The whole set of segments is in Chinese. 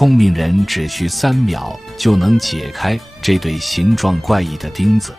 聪明人只需三秒就能解开这对形状怪异的钉子，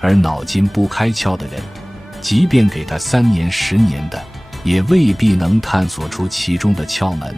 而脑筋不开窍的人，即便给他三年、十年的，也未必能探索出其中的窍门。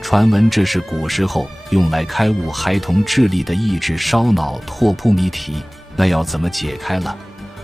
传闻这是古时候用来开悟孩童智力的益智烧脑拓扑谜题。那要怎么解开了？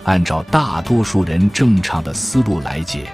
按照大多数人正常的思路来解，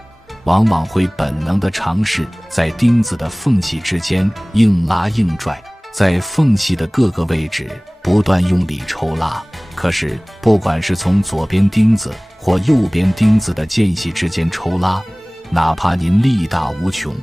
往往会本能的尝试在钉子的缝隙之间硬拉硬拽，在缝隙的各个位置不断用力抽拉。可是，不管是从左边钉子或右边钉子的间隙之间抽拉，哪怕您力大无穷。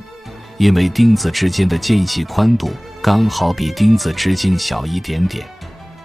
因为钉子之间的间隙宽度刚好比钉子直径小一点点，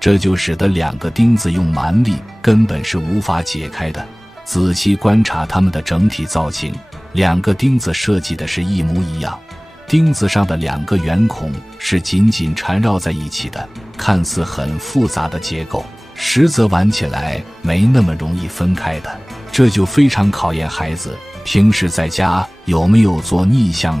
这就使得两个钉子用蛮力根本是无法解开的。仔细观察它们的整体造型，两个钉子设计的是一模一样，钉子上的两个圆孔是紧紧缠绕在一起的，看似很复杂的结构，实则玩起来没那么容易分开的。这就非常考验孩子。平时在家有没有做逆向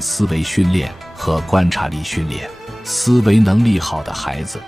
思维训练和观察力训练？思维能力好的孩子，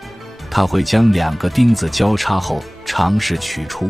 他会将两个钉子交叉后尝试取出，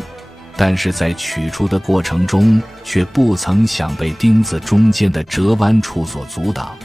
但是在取出的过程中却不曾想被钉子中间的折弯处所阻挡，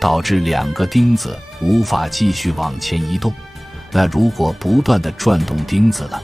导致两个钉子无法继续往前移动。那如果不断的转动钉子了，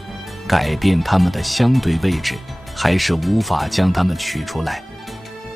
改变它们的相对位置，还是无法将它们取出来。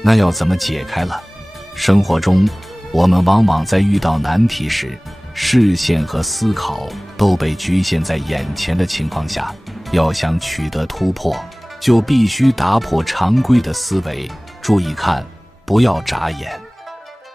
那要怎么解开了？生活中，我们往往在遇到难题时，视线和思考都被局限在眼前的情况下，要想取得突破，就必须打破常规的思维。注意看，不要眨眼。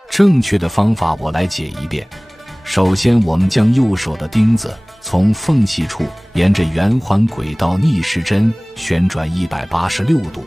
正确的方法我来解一遍。首先，我们将右手的钉子从缝隙处沿着圆环轨道逆时针旋转一百八十六度。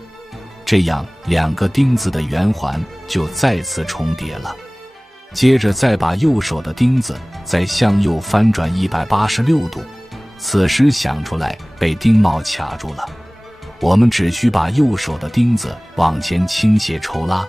这样，两个钉子的圆环就再次重叠了。接着，再把右手的钉子再向右翻转一百八十六度。此时想出来被钉帽卡住了，我们只需把右手的钉子往前倾斜抽拉，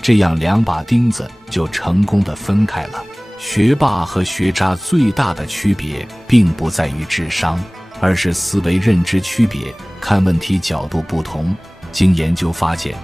这样两把钉子就成功的分开了。学霸和学渣最大的区别，并不在于智商，而是思维认知区别，看问题角度不同。经研究发现，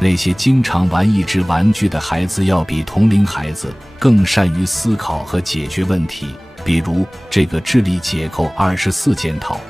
那些经常玩益智玩具的孩子，要比同龄孩子更善于思考和解决问题。比如这个智力解构二十四件套，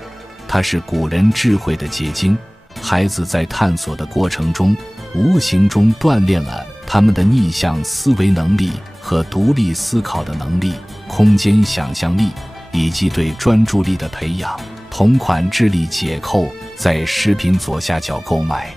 它是古人智慧的结晶。孩子在探索的过程中，无形中锻炼了他们的逆向思维能力和独立思考的能力、空间想象力以及对专注力的培养。同款智力解扣。在视频左下角购买。